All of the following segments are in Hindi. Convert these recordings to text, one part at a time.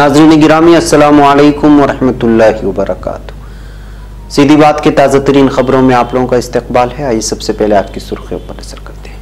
नाजरीन गिरामी, अस्सलाम वालेकुम वरहमतुल्लाहि वबरकातुहू। सीधी बात की ताज़ा तरीन खबरों में आप लोगों का इस्तकबाल है। आइए सबसे पहले आज की सुर्खियों पर नज़र करते हैं।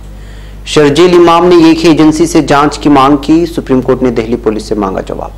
शर्जील इमाम ने एक ही एजेंसी से जाँच की मांग की, सुप्रीम कोर्ट ने दिल्ली पुलिस से मांगा जवाब।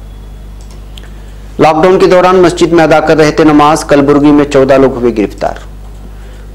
लॉकडाउन के दौरान मस्जिद में अदा कर रहे थे नमाज़ कलबुर्गी में चौदह लोग हुए गिरफ़्तार।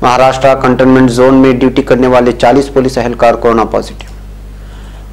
महाराष्ट्र कंटेनमेंट जोन में ड्यूटी करने वाले 40 पुलिस अहलकार कोरोना पॉजिटिव।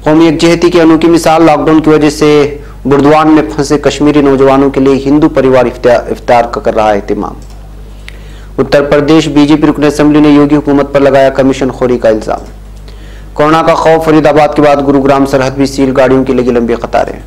कौमी यकजहती की अनोखी मिसाल लॉकडाउन की वजह से बुर्दवान में फंसे कश्मीरी नौजवानों के लिए हिंदू परिवार इफ्तार का, कर रहा है उत्तर प्रदेश बीजेपी रुकन असम्बली ने योगी हुकूमत पर लगाया कमीशन खोरी का इल्ज़ाम। कोरोना का खौफ फरीदाबाद के बाद गुरुग्राम सरहद भी सील गाड़ियों की लगी लंबी कतारें।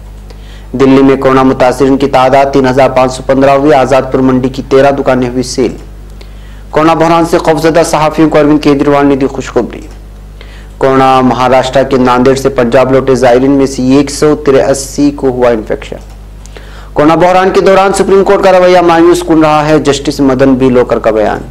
दिल्ली में कोरोना मुतासर की तादाद तीन हज़ार पाँच सौ पंद्रह हुई, आजादपुर मंडी की तेरह दुकानें हुई सील। कोरोना बहरान से खौफजदा सहाफियों को अरविंद केजरीवाल ने दी खुशखबरी। कोरोना महाराष्ट्र के नांदेड़ से पंजाब लौटे जायरीन में से एक सौ तिरासी को हुआ इन्फेक्शन कोरोना बहरान के दौरान सुप्रीम कोर्ट का रवैया मायूस कन रहा है, जस्टिस मदन बी लोकर का बयान।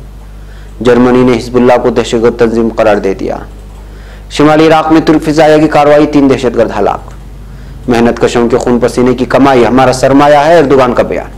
जर्मनी ने हिजबुल्ला को दहशतगर्द तंजीम करार दे दिया। शिमाली इराक में तुर्क फिजाया की कार्रवाई, तीन दहशतगर्द हलाक। मेहनत कशों के खून पसीने की कमाई, हमारा सरमाया है, एर्दोगान का बयान।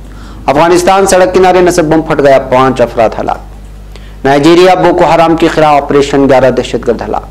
अफ़गानिस्तान सड़क किनारे नसब बम फट गया, पाँच अफराद हलाक। नाइजीरिया, बोको हराम के खिलाफ ऑपरेशन ग्यारह दहशतगर्द हलाक।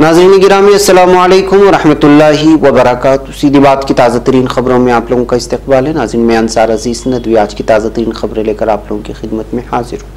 नाजरीन गिरामी अल्लाम वरहमतुल्लाहि वबरकातुहू। सीधी बात की ताज़ा तरीन खबरों में आप लोगों का इस्तकबाल है। नाजिन में अंसार अज़ीज़ नदवी आज की ताज़ा तरीन खबरें लेकर आप लोगों की खिदमत में हाजिर हूँ।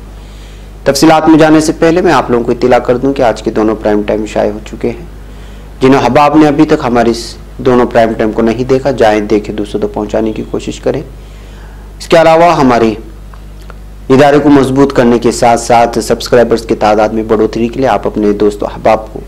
तफसीत में जाने से पहले मैं आप लोगों को इतला कर दूँ कि आज के दोनों प्राइम टाइम शाये हो चुके हैं। जिन्हें हबाब ने अभी तक हमारे इस दोनों प्राइम टाइम को नहीं देखा, जाए देखे, दूसरों तक पहुँचाने की कोशिश करें। इसके अलावा हमारे इदारे को मज़बूत करने के साथ साथ सब्सक्राइबर्स की तादाद में बढ़ोतरी के लिए आप अपने दोस्तों अहबाब को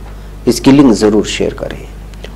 इसकी लिंक ज़रूर शेयर करें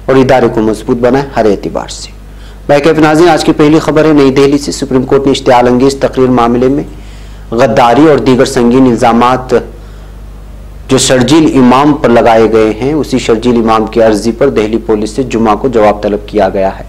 और इदारे को मज़बूत बनाएँ हर एतबार से। बैकफ नाजिन, आज की पहली खबर है, नई दिल्ली से सुप्रीम कोर्ट ने इश्तियाल अंगेज तकरीर मामले में गद्दारी और दीगर संगीन इल्ज़ाम जो शर्जील इमाम पर लगाए गए हैं, उसी शर्जील इमाम की अर्जी पर दिल्ली पुलिस से जुमा को जवाब तलब किया गया है।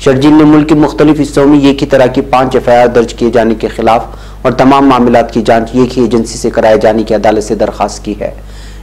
शर्जील ने मुल्क के मुख्तलिफ़ हिस्सों में एक ही तरह की पाँच एफ़ आई आर दर्ज किए जाने के खिलाफ और तमाम मामला की जाँच एक ही एजेंसी से कराए जाने की अदालत से दरखास्त की है।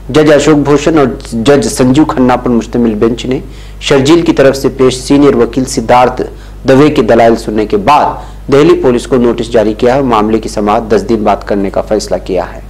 जज अशोक भूषण और जज संजीव खन्ना पर मुश्तमिल बेंच ने शर्जील की तरफ़ से पेश सीनियर वकील सिद्धार्थ दवे के दलाल सुनने के बाद दिल्ली पुलिस को नोटिस जारी किया और मामले की समाप्त दस दिन बाद करने का फैसला किया है।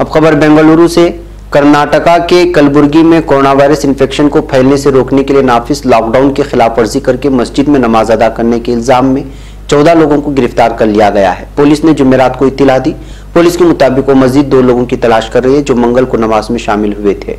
अब खबर बेंगलुरु से, कर्नाटका के कलबुर्गी में कोरोना वायरस इन्फेक्शन को फैलने से रोकने के लिए नाफिस लॉकडाउन की खिलाफ वर्जी करके मस्जिद में नमाज़ अदा करने के इल्ज़ाम में चौदह लोगों को गिरफ़्तार कर लिया गया है। पुलिस ने जुमेरात को इतला दी पुलिस के मुताबिक वो मजीद दो लोगों की तलाश कर रही है जो मंगल को नमाज़ में शामिल हुए थे।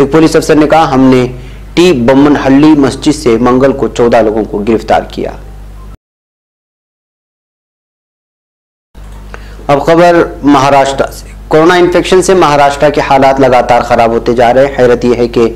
एक पुलिस अफसर ने कहा, हमने टी बम्मन हल्ली मस्जिद से मंगल को चौदह लोगों को गिरफ़्तार किया। अब खबर महाराष्ट्र से। कोरोना इन्फेक्शन से महाराष्ट्र के हालात लगातार खराब होते जा रहे हैं। हैरत यह है कि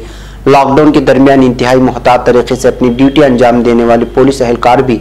लॉकडाउन के दरमियान इंतहाई मोहतात तरीके से अपनी ड्यूटी अंजाम देने वाले पुलिस एहलकार भी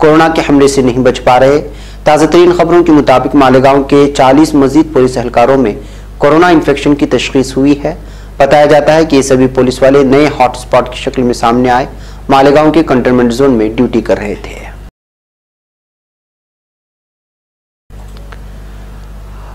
कोरोना के हमले से नहीं बच पा रहे। ताज़ा तरीन खबरों के मुताबिक मालेगांव के 40 मजीद पुलिस एहलकारों में कोरोना इन्फेक्शन की तशखीस हुई है। बताया जाता है कि ये सभी पुलिस वाले नए हॉटस्पॉट की शक्ल में सामने आए, मालेगांव के कंटेनमेंट जोन में ड्यूटी कर रहे थे।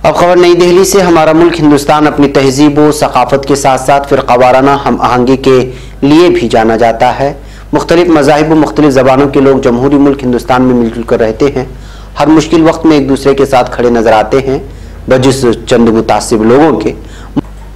अब खबर नई दिल्ली से, हमारा मुल्क हिंदुस्तान अपनी तहजीब व सकाफत के साथ साथ फिर कवाराना हम आहंगी के लिए भी जाना जाता है। मुख्तलिफ़ मजाहब व मुख्तलिफ़ ज़बानों के लोग जमहूरी मुल्क हिंदुस्तान में मिलजुल कर रहते हैं। हर मुश्किल वक्त में एक दूसरे के साथ खड़े नज़र आते हैं बजिस चंद मुतासिब लोगों के।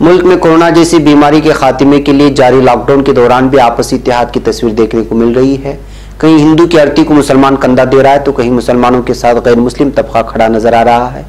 मुल्क में कोरोना जैसी बीमारी के खात्मे के लिए जारी लॉकडाउन के दौरान भी आपसी इतिहाद की तस्वीर देखने को मिल रही है। कहीं हिंदू की आरती को मुसलमान कंधा दे रहा है तो कहीं मुसलमानों के साथ गैर मुस्लिम तबका खड़ा नज़र आ रहा है।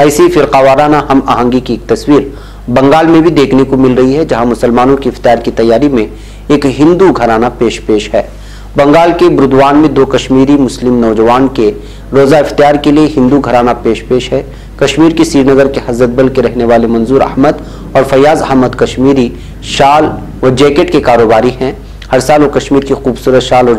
ऐसी फिरकावाराना हम आहंगी की एक तस्वीर बंगाल में भी देखने को मिल रही है, जहाँ मुसलमानों की इफ्तार की तैयारी में एक हिंदू घराना पेश पेश है। बंगाल के बुरदवान में दो कश्मीरी मुस्लिम नौजवान के रोज़ा इफ्तार के लिए हिंदू घराना पेश पेश है। कश्मीर के श्रीनगर के हज़रत बल के रहने वाले मंजूर अहमद और फयाज अहमद कश्मीरी शाल व जैकेट के कारोबारी हैं। हर साल वो कश्मीर की खूबसूरत शाल और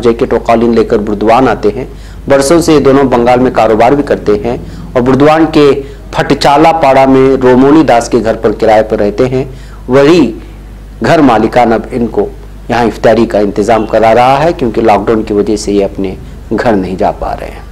जैकेट व कालीन लेकर बुरदवान आते हैं। बरसों से ये दोनों बंगाल में कारोबार भी करते हैं और बुरदवान के फटचाला पाड़ा में रोमोनी दास के घर पर किराए पर रहते हैं। वही घर मालिकान अब इनको यहाँ इफ्तारी का इंतज़ाम करा रहा है क्योंकि लॉकडाउन की वजह से ये अपने घर नहीं जा पा रहे हैं।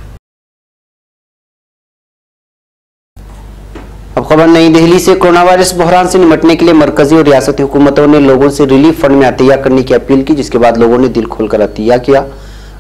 अब खबर नई दिल्ली से कोरोना वायरस बहरान से निपटने के लिए मरकजी और रियासती हुकूमतों ने लोगों से रिलीफ फंड में अतिया करने की अपील की, जिसके बाद लोगों ने दिल खोलकर अतिया किया।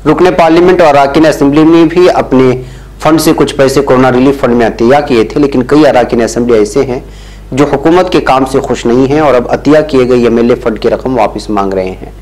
रुकने पार्लियामेंट और अरकान असेंबली में भी अपने फंड से कुछ पैसे कोरोना रिलीफ फंड में अतिया किए थे, लेकिन कई अरकान असेंबली ऐसे हैं जो हुकूमत के काम से खुश नहीं है और अब अतिया किए गए एमएलए फंड की रकम वापस मांग रहे हैं।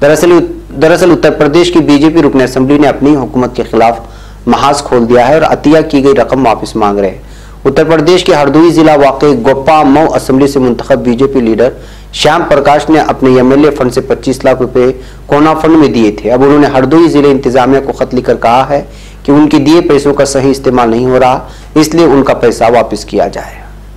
दरअसल दरअसल उत्तर प्रदेश की बीजेपी रुकन असम्बली ने अपनी हुकूमत के खिलाफ महाज खोल दिया है और अतिया की गई रकम वापस मांग रहे हैं। उत्तर प्रदेश के हरदोई जिला वाक़ गोप्पा मऊ असम्बली से मुंतब बीजेपी लीडर श्याम प्रकाश ने अपने एमएलए फंड से 25 लाख रुपए कोना फंड में दिए थे। अब उन्होंने हरदोई ज़िले इंतजामिया को खत लिखकर कहा है कि उनके दिए पैसों का सही इस्तेमाल नहीं हो रहा, इसलिए उनका पैसा वापस किया जाए।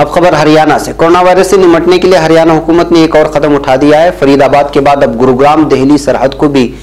अब खबर हरियाणा से। कोरोना वायरस से निपटने के लिए हरियाणा हुकूमत ने एक और कदम उठा दिया है। फरीदाबाद के बाद अब गुरुग्राम दिल्ली सरहद को भी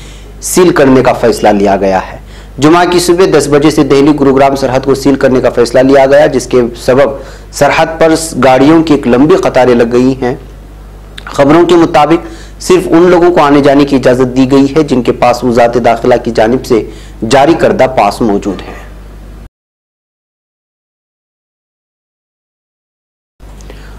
सील करने का फैसला लिया गया है। जुमा की सुबह 10 बजे से दिल्ली गुरुग्राम, सरहद को सील करने का फैसला लिया गया, जिसके सबब सरहद पर गाड़ियों की एक लंबी कतारें लग गई हैं। खबरों के मुताबिक सिर्फ़ उन लोगों को आने जाने की इजाज़त दी गई है, जिनके पास वजात दाखिला की जानब से जारी करदा पास मौजूद है।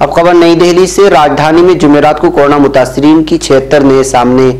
अब खबर नई दिल्ली से, राजधानी में जुमेरात को कोरोना मुतासरीन की छिहत्तर नए सामने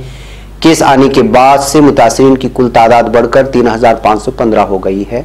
केस आने के बाद से मुतासरीन की कुल तादाद बढ़कर तीन हज़ार पाँच सौ पंद्रह हो गई है।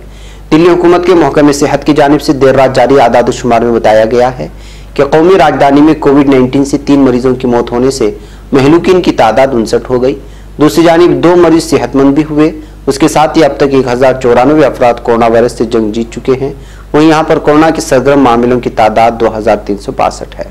दिल्ली हुकूमत के महकमे सेहत की जानब से देर रात जारी आदाद शुमार में बताया गया है कि कौमी राजधानी में कोविड नाइन्टीन से तीन मरीजों की मौत होने से महलूकिन की तादाद उनसठ हो गई। दूसरी जानब, दो मरीज़ सेहतमंद भी हुए। उसके साथ ही अब तक एक हज़ार चौरानवे अफराद कोरोना वायरस से जंग जीत चुके हैं। वहीं यहाँ पर कोरोना के सरगर्म मामलों की तादाद दो हज़ार तीन सौ बासठ है।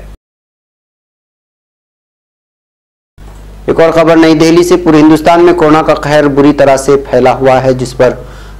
एक और खबर, नई दिल्ली से पूरे हिंदुस्तान में कोरोना का कहर बुरी तरह से फैला हुआ है, जिस पर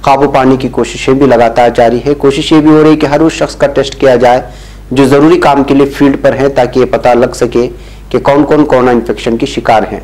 काबू पाने की कोशिशें भी लगातार जारी है। कोशिश ये भी हो रही कि हर उस शख्स का टेस्ट किया जाए जो ज़रूरी काम के लिए फ़ील्ड पर है, ताकि ये पता लग सके कि कौन कौन कोरोना इन्फेक्शन की शिकार हैं।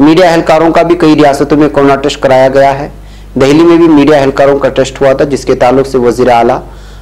मीडिया एहलकारों का भी कई रियासतों में कोरोना टेस्ट कराया गया है। दिल्ली में भी मीडिया एहलकारों का टेस्ट हुआ था, जिसके ताल्लुक से वज़ीर आला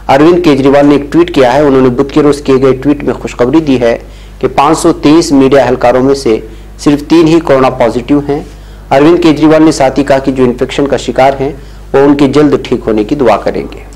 अरविंद केजरीवाल ने एक ट्वीट किया है। उन्होंने बुध के रोज किए गए ट्वीट में खुशखबरी दी है कि 523 मीडिया एहलकारों में से सिर्फ़ तीन ही कोरोना पॉजिटिव हैं। अरविंद केजरीवाल ने साथ ही कहा कि जो इन्फेक्शन का शिकार हैं, वो उनके जल्द ठीक होने की दुआ करेंगे।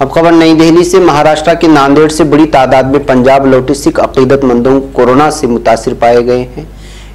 अब खबर नई दिल्ली से। महाराष्ट्र के नांदेड़ से बड़ी तादाद में पंजाब लौटे सिख अकीदतमंदों कोरोना से मुतासर पाए गए हैं।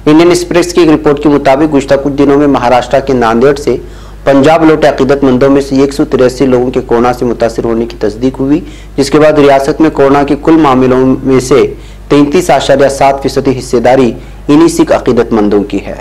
इंडियन एक्सप्रेस की एक रिपोर्ट के मुताबिक गुजशत कुछ दिनों में महाराष्ट्र के नांदेड़ से पंजाब लौटे अकीदतमंदों में से एक सौ तिरासी लोगों के कोरोना से मुतासर होने की तस्दीक हुई, जिसके बाद रियासत में कोरोना के कुल मामलों में से तैंतीस आशार्य सात फ़ीसदी हिस्सेदारी इन्हीं सिख अकीदतमंदों की है।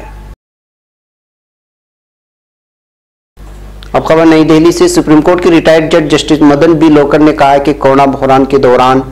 अब खबर नई दिल्ली से सुप्रीम कोर्ट के रिटायर्ड जज जस्टिस मदन बी लोकर ने कहा है कि कोरोना बहरान के दौरान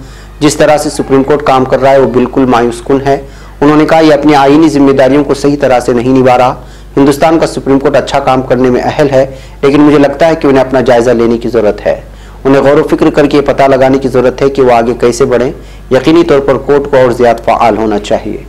जिस तरह से सुप्रीम कोर्ट काम कर रहा है, वो बिल्कुल मायूसकुन है। उन्होंने कहा, यह अपनी आईनी जिम्मेदारियों को सही तरह से नहीं निभा रहा। हिंदुस्तान का सुप्रीम कोर्ट अच्छा काम करने में अहल है, लेकिन मुझे लगता है कि उन्हें अपना जायजा लेने की ज़रूरत है। उन्हें गौर फ़िक्र करके पता लगाने की ज़रूरत है कि वो आगे कैसे बढ़े। यकीनी तौर पर कोर्ट को और ज़्यादा फाल होना चाहिए।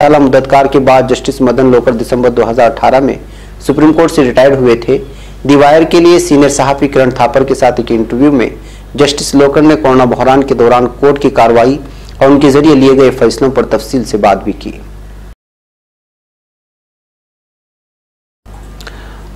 मुदतकार के बाद जस्टिस मदन लोकर दिसंबर 2018 में सुप्रीम कोर्ट से रिटायर्ड हुए थे। दीवायर के लिए सीनियर सहाफी किरण थापर के साथ एक इंटरव्यू में जस्टिस लोकर ने कोरोना बहरान के दौरान कोर्ट की कार्रवाई और उनके ज़रिए लिए गए फैसलों पर तफसील से बात भी की।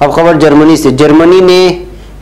अब खबर जर्मनी से। जर्मनी ने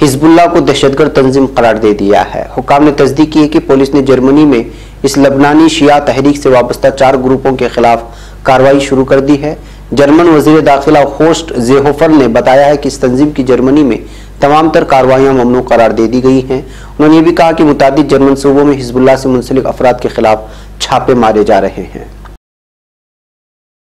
हिजबुल्ला को दहशतगर्द तंजीम करार दे दिया है। हुकाम ने तस्दीक की है कि पुलिस ने जर्मनी में इस लबनानी शिया तहरीक से वाबस्ता चार ग्रुपों के खिलाफ कार्रवाई शुरू कर दी है। जर्मन वज़ीर दाखिला होस्ट जेहोफर ने बताया है कि इस तंजीम की जर्मनी में तमाम तर कार्रवाइयाँ ममनू करार दे दी गई हैं। उन्होंने ये भी कहा कि मुतद जर्मन सूबों में हिजबुल्ला से मुंसलिक अफराद के खिलाफ छापे मारे जा रहे हैं।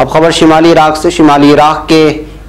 अब खबर शिमाली इराक से। शिमाली इराक के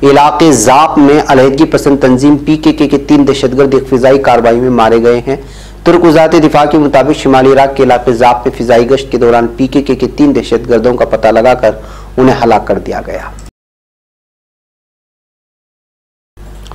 इलाके जाप में अलहदगी पसंद तंजीम पी के के, के तीन दहशतगर्द एक फिजाई कार्रवाई में मारे गए हैं। तुर्क वजात दिफा के मुताबिक शिमाली इराक के इलाके जाप में फिजाई गश्त के दौरान पीके के के, के तीन दहशतगर्दों का पता लगाकर उन्हें हलाक कर दिया गया।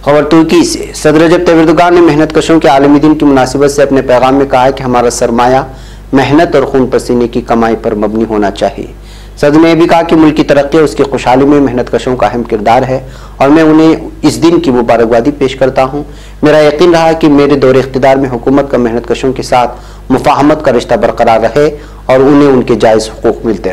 खबर तुर्की से। सदर जब तविरदगान ने मेहनत कशों के आलमी दिन की मुनासिबत से अपने पैगाम में कहा है कि हमारा सरमाया मेहनत और खून पसीने की कमाई पर मबनी होना चाहिए। सदर ने भी कहा कि मुल्क की तरक्की और उसकी खुशहाली में मेहनत कशों का अहम किरदार है और मैं उन्हें इस दिन की मुबारकबादी पेश करता हूँ। मेरा यकीन रहा कि मेरे दौरे इकतदार में हुकूमत का मेहनत कशों के साथ मुफाहमत का रिश्ता बरकरार रहे और उन्हें उनके जायज़ हकूक मिलते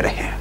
रहे।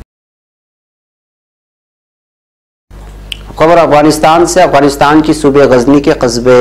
खबर अफ़गानिस्तान से, अफ़गानिस्तान की सूबे गजनी के कस्बे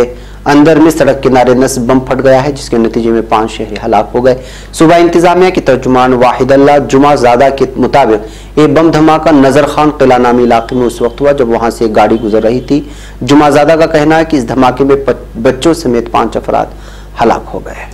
अंदर में सड़क किनारे नस बम फट गया है, जिसके नतीजे में पाँच शहरी हलाक हो गए। सुबह इंतजामिया की तर्जुमान वाहिदल्ला जुमा ज़्यादा के मुताबिक ये बम धमाका नज़र खान किला नामी इलाके में उस वक्त हुआ, जब वहाँ से एक गाड़ी गुजर रही थी। जुमा ज़्यादा का कहना है कि इस धमाके में बच्चों समेत पाँच अफराद हलाक हो गए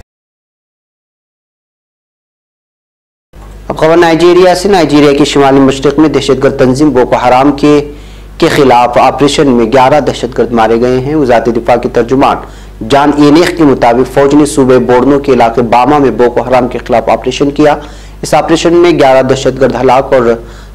अब खबर नाइजीरिया से, नाइजीरिया के शिमाली मशरक में दहशतगर्द तंजीम बोको हराम के के खिलाफ ऑपरेशन में ग्यारह दहशत गर्द मारे गए हैं। वजारत दिफा के तर्जुमान, जान एनेख के मुताबिक फौज ने सूबे बोर्नो के इलाके बामा में बोको हराम के खिलाफ ऑपरेशन किया। इस ऑपरेशन में 11 दहशतगर्द हलाक और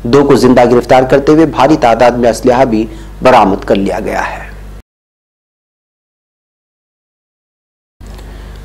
दो को ज़िंदा गिरफ़्तार करते हुए भारी तादाद में असलहा भी बरामद कर लिया गया है।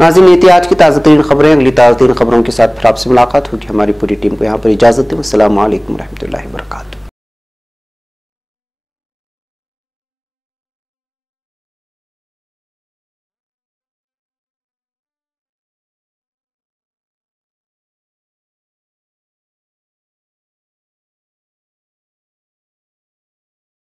नाजिन, ये आज की ताज़ा तरीन खबरें। अगली ताज़ा तरीन खबरों के साथ फिर आपसे मुलाकात होगी। हमारी पूरी टीम को यहाँ पर इजाज़त दें। असल वरहमल